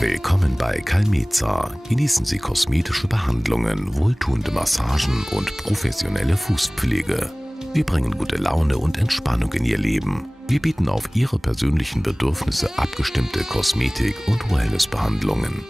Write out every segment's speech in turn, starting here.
Willkommen bei Calmeza. Genießen Sie kosmetische Behandlungen, wohltuende Massagen und professionelle Fußpflege. Wir bringen gute Laune und Entspannung in Ihr Leben. Wir bieten auf Ihre persönlichen Bedürfnisse abgestimmte Kosmetik- und Wellnessbehandlungen.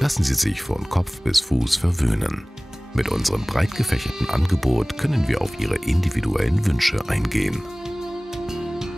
Lassen Sie sich von Kopf bis Fuß verwöhnen. Mit unserem breit gefächerten Angebot können wir auf Ihre individuellen Wünsche eingehen.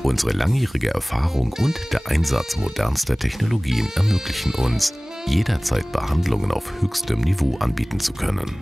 Unsere langjährige Erfahrung und der Einsatz modernster Technologien ermöglichen uns, jederzeit Behandlungen auf höchstem Niveau anbieten zu können.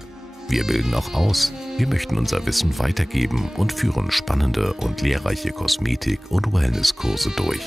Wir bilden auch aus, wir möchten unser Wissen weitergeben und führen spannende und lehrreiche Kosmetik- und Wellnesskurse durch.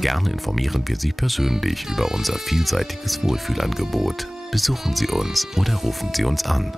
Gerne informieren wir Sie persönlich über unser vielseitiges Wohlfühlangebot. Besuchen Sie uns oder rufen Sie uns an